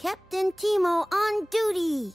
Captain Teemo on duty.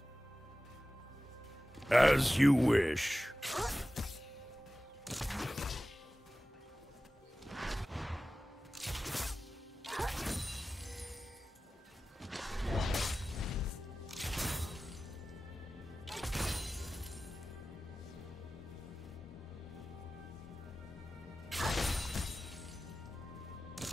As you wish.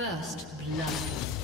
First blood.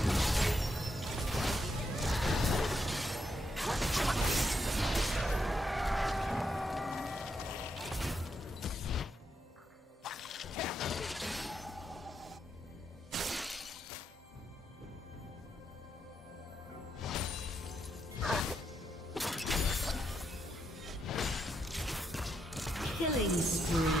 Killing spree.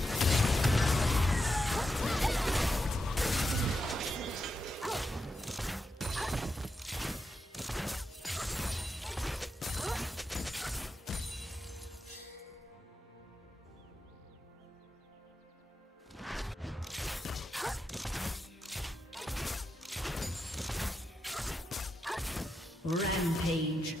Rampage.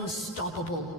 Unstoppable.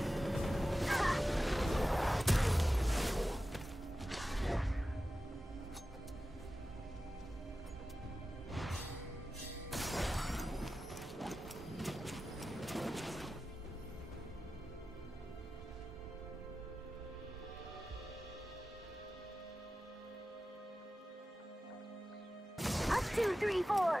Two, three, four.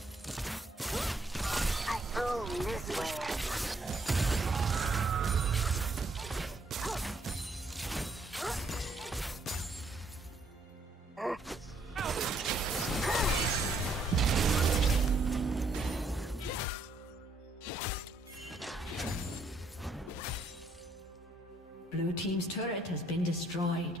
Team's turret has been destroyed.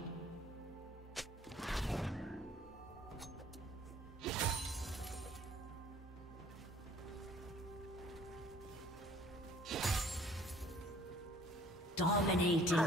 Dominating. Blue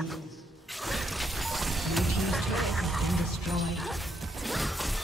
Team's turret has been destroyed.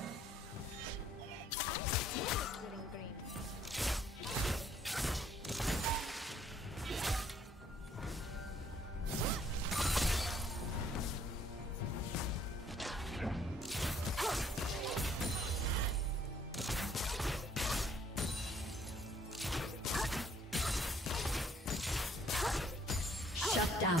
Down.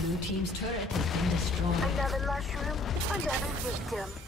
Blue Team's turret has been destroyed. Another mushroom, another victim.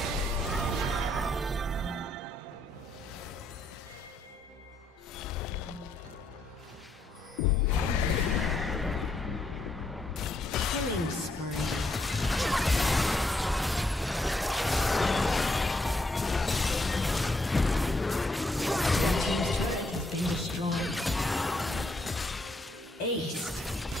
Ace.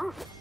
Another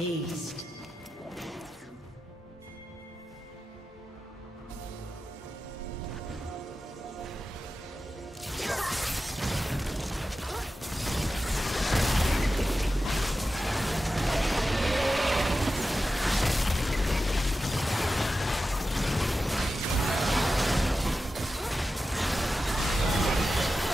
Aced.